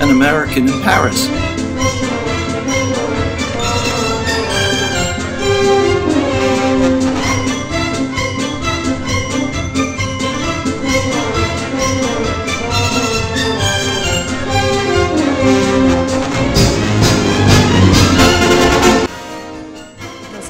an American in Paris.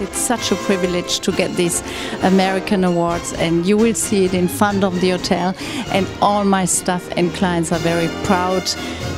It's such a privilege to get these American awards, and you will see it in front of the hotel. And all my staff and clients are very proud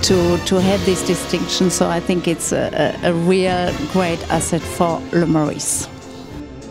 to, to have this distinction. So I think it's a, a, a real great asset for Le Meurice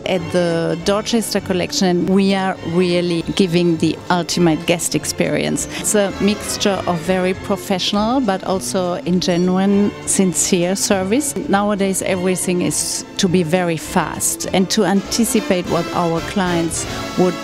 at the Dorchester collection, we are really giving the ultimate guest experience. It's a mixture of very professional but also in genuine, sincere service. Nowadays, everything is to be very fast and to anticipate what our clients would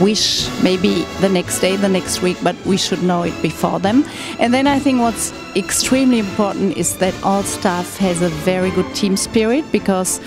wish maybe the next day, the next week, but we should know it before them. And then I think what's extremely important is that all staff has a very good team spirit because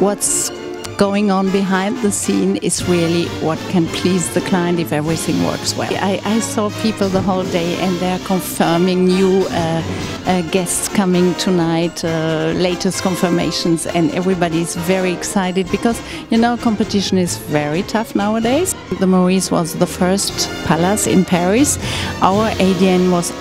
what's going on behind the scene is really what can please the client if everything works well. I, I saw people the whole day and they're confirming new uh, uh, guests coming tonight, uh, latest confirmations, and everybody's very excited because you know competition is very tough nowadays. The Meurice was the first palace in Paris. Our ADN was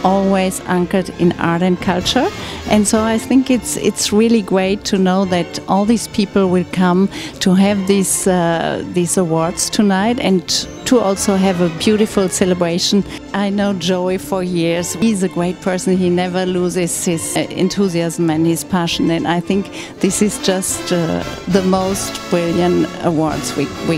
always anchored in art and culture, and so I think it's it's really great to know that all these people will come to have these uh, these awards tonight and to also have a beautiful celebration. I know Joey for years. He's a great person. He never loses his enthusiasm and his passion. And I think this is just uh, the most brilliant awards we, we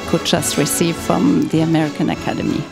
could just receive from the American Academy.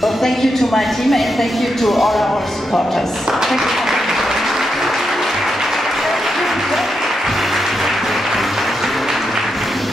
Well, thank you to my team and thank you to all our supporters.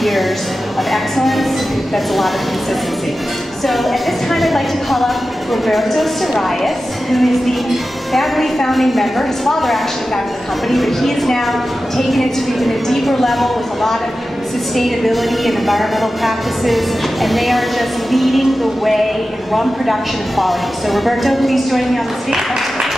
Years of excellence, that's a lot of consistency. So at this time I'd like to call up Roberto Serrallés, who is the family founding member. His father actually founded the company, but he is now taken it to even a deeper level with a lot of sustainability and environmental practices, and they are just leading the way in rum production quality. So Roberto, please join me on the stage.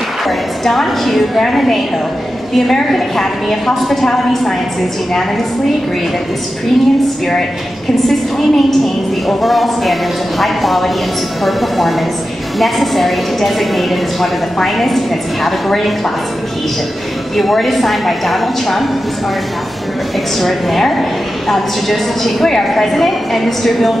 Don Q. Gran Anejo, the American Academy of Hospitality Sciences unanimously agree that this premium spirit consistently maintains the overall standards of high quality and superb performance necessary to designate it as one of the finest in its category and classification. The award is signed by Donald Trump, who's our ambassador extraordinaire, uh, Mr. Joseph Cinque, our president, and Mr. Bill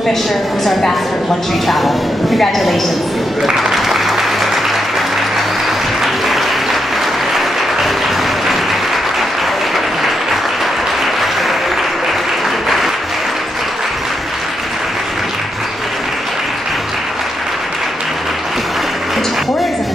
Fisher, who's our ambassador of luxury travel. Congratulations.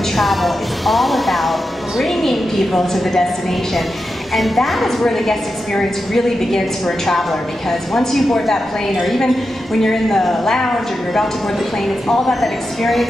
Travel is all about bringing people to the destination. And that is where the guest experience really begins for a traveler because once you board that plane or even when you're in the lounge or you're about to board the plane, it's all about that experience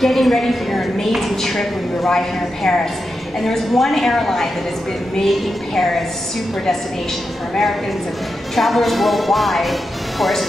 getting ready for your amazing trip when you arrive here in Paris. And there's one airline that has been making Paris super destination for Americans and travelers worldwide. Of course,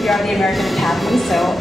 we are the American Academy, so,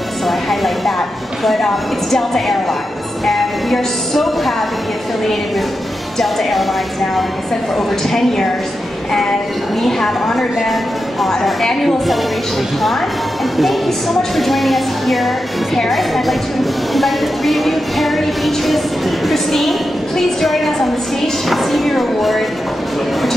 highlight that. But um, it's Delta Airlines. And we are so proud to be affiliated with Delta Airlines now, like I said, for over 10 years. And we have honored them uh, at our annual celebration in Cannes. And thank you so much for joining us here in Paris. And I'd like to invite the three of you, Perry, Beatrice, Christine, please join us on the stage to receive your award for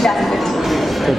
2015.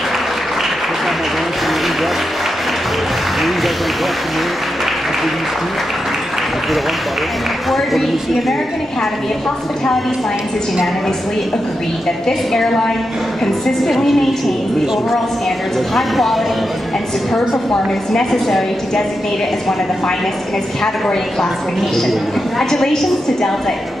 Reads, the American Academy of Hospitality Sciences unanimously agreed that this airline consistently maintains the overall standards of high quality and superb performance necessary to designate it as one of the finest in its category and classification. Congratulations to Delta